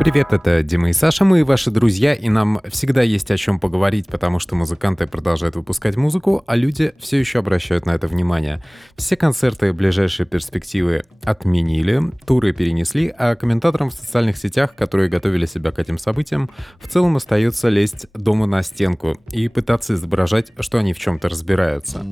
Привет, это Дима и Саша, мы ваши друзья, и нам всегда есть о чем поговорить, потому что музыканты продолжают выпускать музыку, а люди все еще обращают на это внимание. Все концерты ближайшие перспективы отменили, туры перенесли, а комментаторам в социальных сетях, которые готовили себя к этим событиям, в целом остается лезть дома на стенку и пытаться изображать, что они в чем-то разбираются.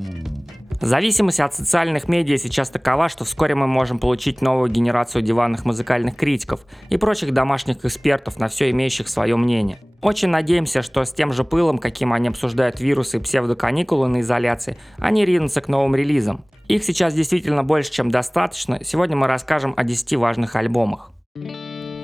Зависимость от социальных медиа сейчас такова, что вскоре мы можем получить новую генерацию диванных музыкальных критиков и прочих домашних экспертов, на все имеющих свое мнение. Очень надеемся, что с тем же пылом, каким они обсуждают вирусы и псевдоканикулы на изоляции, они ринутся к новым релизам. Их сейчас действительно больше, чем достаточно. Сегодня мы расскажем о 10 важных альбомах.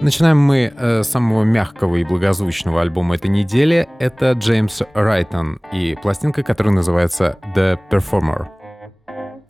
Начинаем мы э, самого мягкого и благозвучного альбома этой недели. Это Джеймс Райтон и пластинка, которая называется The Performer.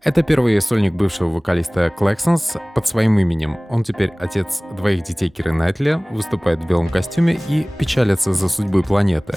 Это первый сольник бывшего вокалиста Klaxons под своим именем. Он теперь отец двоих детей Киры Найтли, выступает в белом костюме и печалится за судьбой планеты.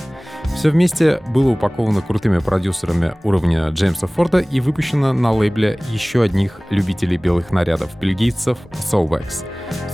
Все вместе было упаковано крутыми продюсерами уровня Джеймса Форда и выпущено на лейбле еще одних любителей белых нарядов, бельгийцев Soulwax.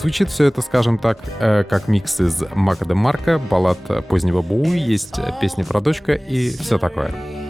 Звучит все это, скажем так, э, как микс из Мака де Марка, баллад позднего Боуи, есть песня про дочка и все такое.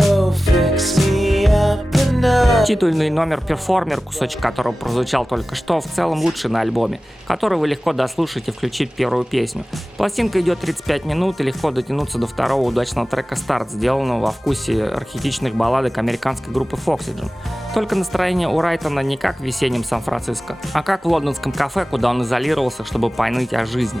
Титульный номер «Перформер», кусочек которого прозвучал только что, в целом лучше на альбоме, который вы легко дослушаете и включить первую песню. Пластинка идет 35 минут и легко дотянуться до второго удачного трека «Старт», сделанного во вкусе архетичных балладок американской группы Foxygen. Только настроение у Райтона не как в весеннем Сан-Франциско, а как в лондонском кафе, куда он изолировался, чтобы поныть о жизни.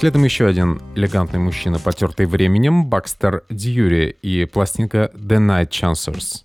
Следом еще один элегантный мужчина, потертый временем, Бакстер Дьюри и пластинка The Night Chancers.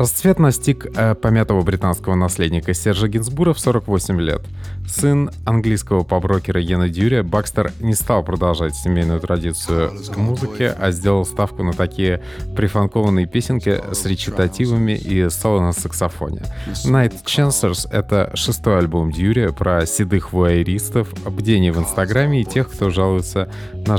Расцвет настиг э, помятого британского наследника Сержа Гинсбура в 48 лет. Сын английского поброкера Йена Дюри, Бакстер не стал продолжать семейную традицию музыки, а сделал ставку на такие прифанкованные песенки с речитативами и соло на саксофоне. Night Chancers — это шестой альбом Дюри про седых вуайеристов, бдение в Инстаграме и тех, кто жалуется на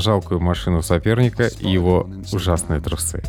жалкую машину соперника и его ужасные трусы.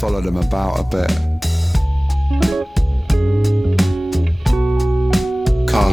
Followed him about a bit.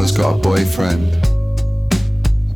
Carla's got a boyfriend.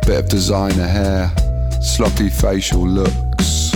A bit of designer hair, sloppy facial looks.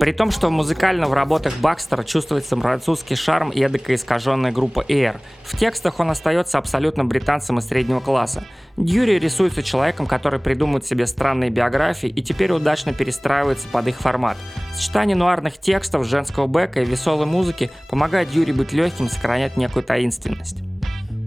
При том, что музыкально в работах Бакстера чувствуется французский шарм и эдакая искаженная группа Air. В текстах он остается абсолютно британцем из среднего класса. Дьюри рисуется человеком, который придумывает себе странные биографии и теперь удачно перестраивается под их формат. Сочетание нуарных текстов, женского бэка и веселой музыки помогает Дьюри быть легким и сохранять некую таинственность.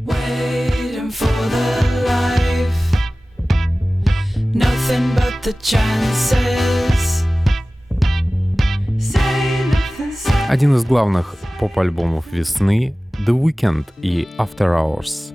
Waiting for the life. Nothing but the chances. Один из главных поп-альбомов весны The Weeknd и After Hours.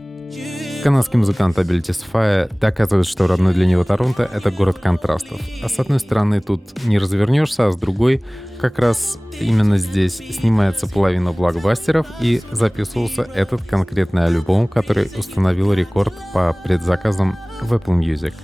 Канадский музыкант Абель Тесфая доказывает, что родной для него Торонто — это город контрастов. А с одной стороны тут не развернешься, а с другой как раз именно здесь снимается половина блокбастеров и записывался этот конкретный альбом, который установил рекорд по предзаказам в Apple Music.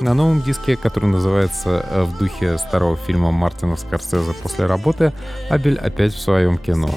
На новом диске, который называется э, в духе старого фильма Мартина Скорсезе «После работы», Абель опять в своем кино.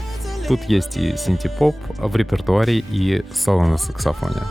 Тут есть и синти-поп в репертуаре, и соло на саксофоне.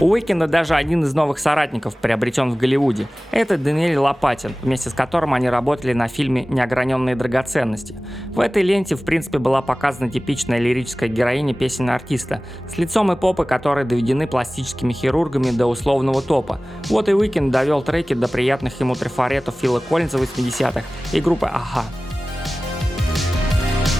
У Уикенда даже один из новых соратников приобретен в Голливуде. Это Даниэль Лопатин, вместе с которым они работали на фильме «Неограненные драгоценности». В этой ленте, в принципе, была показана типичная лирическая героиня песенного артиста, с лицом и попой, которые доведены пластическими хирургами до условного топа. Вот и Уикенд довел треки до приятных ему трафаретов Фила Коллинза 80-х и группы «Аха».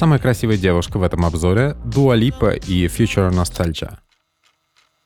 Самая красивая девушка в этом обзоре — Lipa и Future Nostalgia.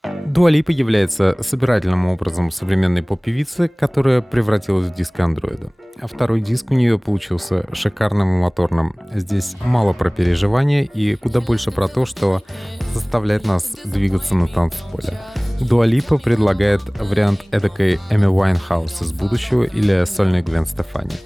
Lipa является собирательным образом современной поп-певицы, которая превратилась в диск андроида. А второй диск у нее получился шикарным и моторным. Здесь мало про переживания и куда больше про то, что заставляет нас двигаться на танцполе. Дуалипа предлагает вариант эдакой Эми Уайнхаус из будущего или сольной Гвен Стефани.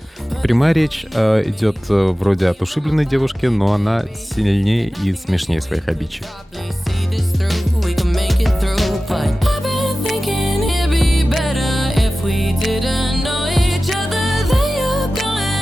Прямая речь э, идет э, вроде от ушибленной девушки, но она сильнее и смешнее своих обидчиков.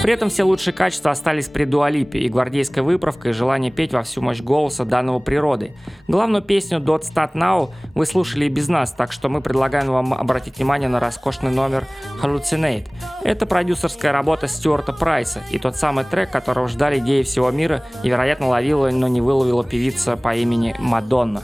При этом все лучшие качества остались при дуалипе и гвардейской выправкой и желание петь во всю мощь голоса данного природы. Главную песню Dot Start Now вы слушали и без нас, так что мы предлагаем вам обратить внимание на роскошный номер Hallucinate. Это продюсерская работа Стюарта Прайса и тот самый трек, которого ждали идеи всего мира и, вероятно, ловила, но не выловила певица по имени Мадонна.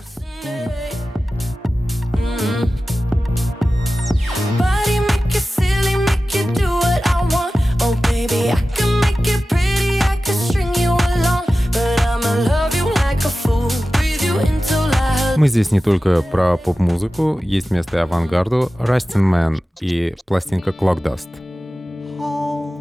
Мы здесь не только про поп-музыку, есть место и авангарду, Rustin Man и пластинка Clock Dust.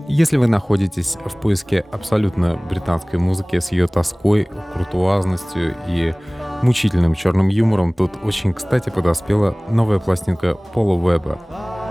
Если вы находитесь в поиске абсолютно британской музыки с ее тоской, крутуазностью и мучительным черным юмором, тут очень кстати подоспела новая пластинка Пола Веба,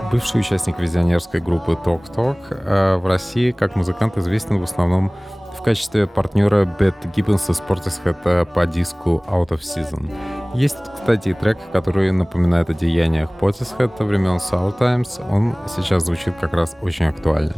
бывший участник визионерской группы Talk Talk. А в России как музыкант известен в основном в качестве партнера Бет Гиббонса Sportishead по диску Out of Season. Есть, кстати, трек, который напоминает о деяниях Portishead времен Sour Times. Он сейчас звучит как раз очень актуально.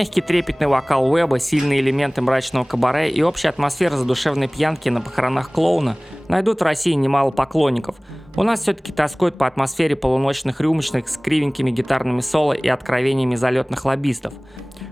Мягкий трепетный вокал Уэба, сильные элементы мрачного кабаре и общая атмосфера задушевной пьянки на похоронах клоуна найдут в России немало поклонников. У нас все-таки тоскует по атмосфере полуночных рюмочных с кривенькими гитарными соло и откровениями залетных лоббистов.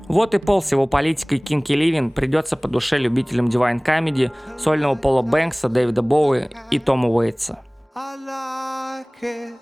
Вот и пол с его политикой Кинки Ливин придется по душе любителям Divine Comedy, сольного Пола Бэнкса, Дэвида Боуи и Тома Уэйтса. Like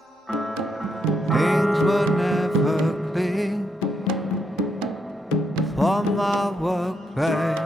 from my workplace.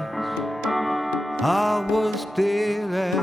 I was drifting.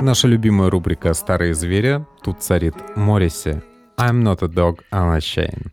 Наша любимая рубрика «Старые звери» тут царит Морриси. I'm not a dog, I'm a chain.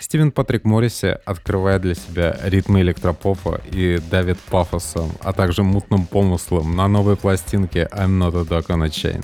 Стивен Патрик Морриси открывает для себя ритмы электропопа и давит пафосом, а также мутным помыслом на новой пластинке I'm Not a Dog on a Chain.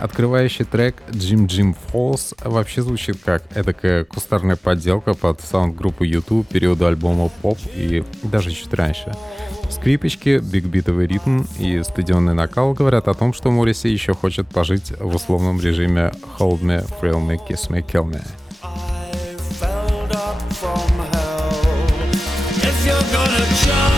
Открывающий трек Jim Jim Falls вообще звучит как эдакая кустарная подделка под саунд-группу YouTube периода альбома поп и даже чуть раньше. Скрипочки, бигбитовый ритм и стадионный накал говорят о том, что Морриси еще хочет пожить в условном режиме Hold Me, Thrill Me, Kiss Me, Kill Me.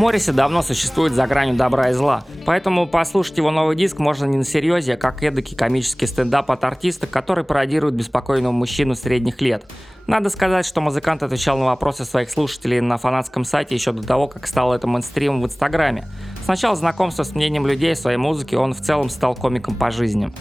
Морриси давно существует за гранью добра и зла, поэтому послушать его новый диск можно не на серьезе, а как эдакий комический стендап от артиста, который пародирует беспокойного мужчину средних лет. Надо сказать, что музыкант отвечал на вопросы своих слушателей на фанатском сайте еще до того, как стал это мейнстримом в Инстаграме. Сначала знакомство с мнением людей о своей музыке, он в целом стал комиком по жизни.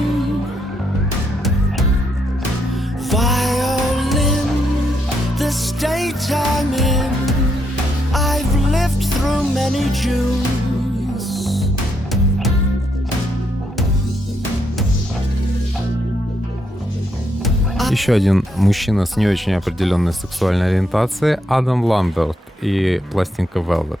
Еще один мужчина с не очень определенной сексуальной ориентацией — Адам Ламберт и пластинка Velvet.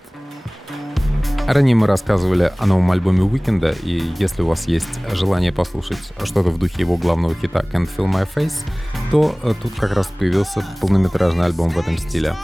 Ранее мы рассказывали о новом альбоме Уикенда, и если у вас есть желание послушать что-то в духе его главного хита Can't Feel My Face, то э, тут как раз появился полнометражный альбом в этом стиле.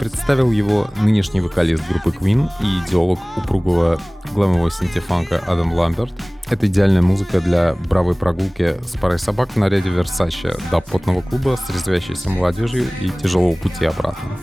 Представил его нынешний вокалист группы Queen и идеолог упругого глэмового синти-фанка Адам Ламберт. Это идеальная музыка для бравой прогулки с парой собак в наряде Versace до потного клуба с резвящейся молодежью и тяжелого пути обратно.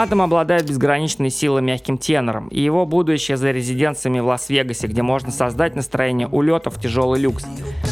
Адам обладает безграничной силой мягким тенором, и его будущее за резиденциями в Лас-Вегасе, где можно создать настроение улета в тяжелый люкс.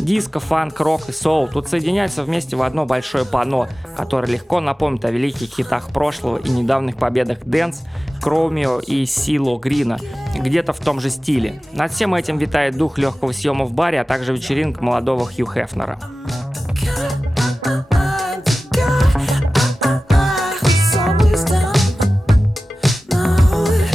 Диско, фанк, рок и соул тут соединяются вместе в одно большое панно, которое легко напомнит о великих хитах прошлого и недавних победах Дэнс, Chromeo и Сило Грина, где-то в том же стиле. Над всем этим витает дух легкого съема в баре, а также вечеринка молодого Хью Хефнера.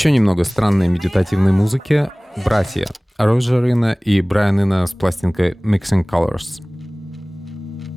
Еще немного странной медитативной музыки. Братья Роджер Инна и Брайан Инна с пластинкой Mixing Colors.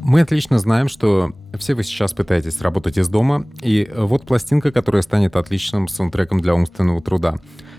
Мы отлично знаем, что все вы сейчас пытаетесь работать из дома, и вот пластинка, которая станет отличным саундтреком для умственного труда.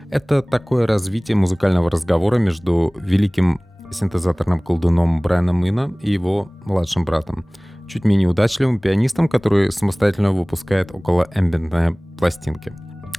Это такое развитие музыкального разговора между великим синтезаторным колдуном Брайаном Инна и его младшим братом, чуть менее удачливым пианистом, который самостоятельно выпускает около эмбиентные пластинки.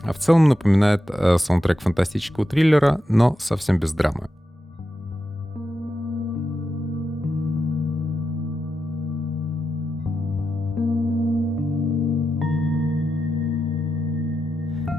А в целом напоминает э, саундтрек фантастического триллера, но совсем без драмы.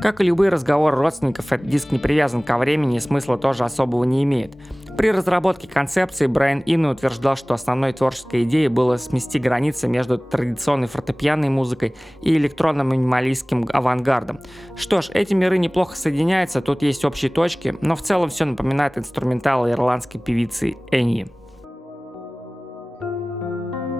Как и любые разговоры родственников, этот диск не привязан ко времени и смысла тоже особого не имеет. При разработке концепции Брайан Инн утверждал, что основной творческой идеей было смести границы между традиционной фортепианной музыкой и электронным минималистским авангардом. Что ж, эти миры неплохо соединяются, тут есть общие точки, но в целом все напоминает инструментал ирландской певицы Энни.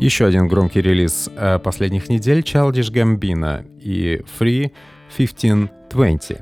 Еще один громкий релиз э, последних недель Childish Gambino и Free 1520.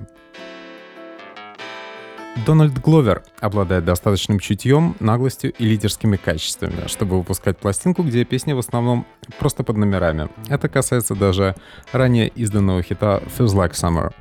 Дональд Гловер обладает достаточным чутьем, наглостью и лидерскими качествами, чтобы выпускать пластинку, где песни в основном просто под номерами. Это касается даже ранее изданного хита Feels Like Summer.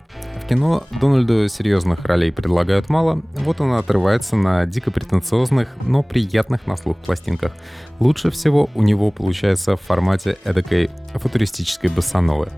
В кино Дональду серьезных ролей предлагают мало, вот он отрывается на дико претенциозных, но приятных на слух пластинках. Лучше всего у него получается в формате эдакой футуристической басановой.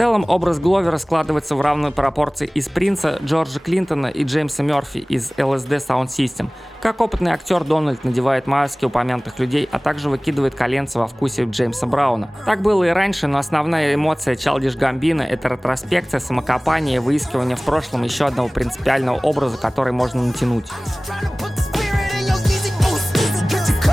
Целом образ Гловера складывается в равной пропорции из Принца, Джорджа Клинтона и Джеймса Мерфи из LSD Sound System. Как опытный актер Дональд надевает маски упомянутых людей, а также выкидывает коленца во вкусе Джеймса Брауна. Так было и раньше, но основная эмоция Чалдиш Гамбина — это ретроспекция, самокопание и выискивание в прошлом еще одного принципиального образа, который можно натянуть.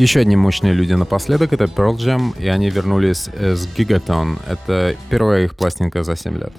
Еще одни мощные люди напоследок — это Pearl Jam, и они вернулись с Gigaton. Это первая их пластинка за 7 лет.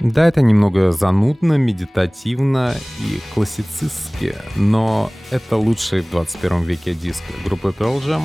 Да, это немного занудно, медитативно и классицистски, но это лучший в 21 веке диск группы Pearl Jam.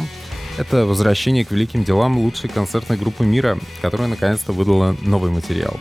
Это возвращение к великим делам лучшей концертной группы мира, которая наконец-то выдала новый материал.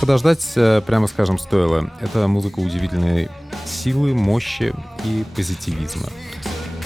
Подождать, э, прямо скажем, стоило. Это музыка удивительной силы, мощи и позитивизма.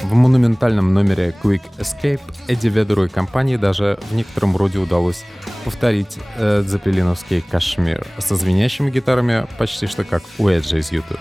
В монументальном номере Quick Escape Эдди Ведеру и компании даже в некотором роде удалось повторить э, дзапелиновский «Кашмир» со звенящими гитарами почти что как у Эджа из YouTube.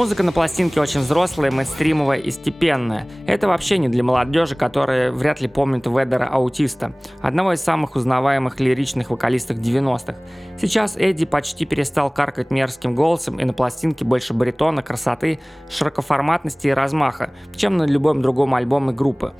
Музыка на пластинке очень взрослая, мейнстримовая и степенная. Это вообще не для молодежи, которая вряд ли помнит Ведера Аутиста, одного из самых узнаваемых лиричных вокалистов 90-х. Сейчас Эдди почти перестал каркать мерзким голосом, и на пластинке больше баритона, красоты, широкоформатности и размаха, чем на любом другом альбоме группы.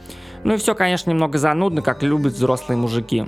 Ну и все, конечно, немного занудно, как любят взрослые мужики.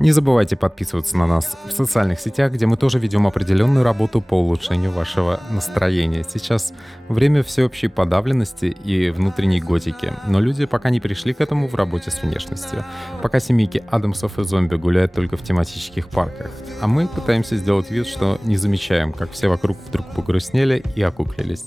Не забывайте подписываться на нас в социальных сетях, где мы тоже ведем определенную работу по улучшению вашего настроения. Сейчас время всеобщей подавленности и внутренней готики, но люди пока не пришли к этому в работе с внешностью. Пока семейки Адамсов и зомби гуляют только в тематических парках. А мы пытаемся сделать вид, что не замечаем, как все вокруг вдруг погрустнели и окуклились.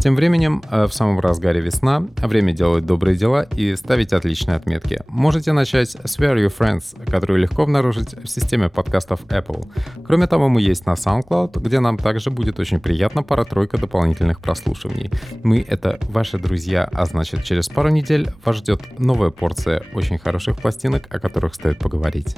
Тем временем, э, в самом разгаре весна, время делать добрые дела и ставить отличные отметки. Можете начать с Where Your Friends, которую легко обнаружить в системе подкастов Apple. Кроме того, мы есть на SoundCloud, где нам также будет очень приятно пара-тройка дополнительных прослушиваний. Мы — это ваши друзья, а значит, через пару недель вас ждет новая порция очень хороших пластинок, о которых стоит поговорить.